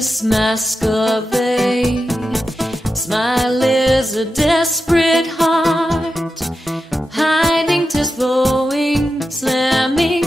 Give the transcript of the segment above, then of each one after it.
this masquerade. Smile is a desperate heart, hiding just blowing, slamming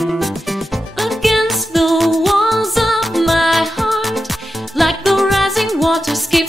against the walls of my heart, like the rising waters keep.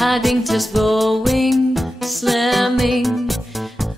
Hiding, tears flowing, slamming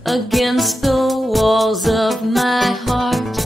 against the walls of my heart,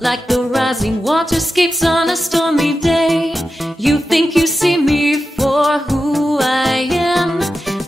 like the rising water escapes on a stormy day. You think you see me for who I am,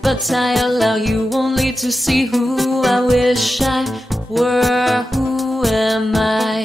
but I allow you only to see who I wish I were. Who am I?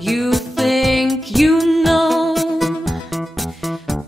You think you know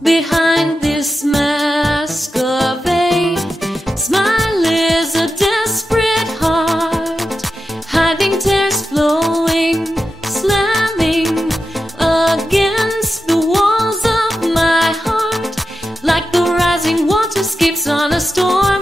behind Christmas a Smile is a desperate heart, hiding tears flowing, slamming against the walls of my heart, like the rising water skips on a storm.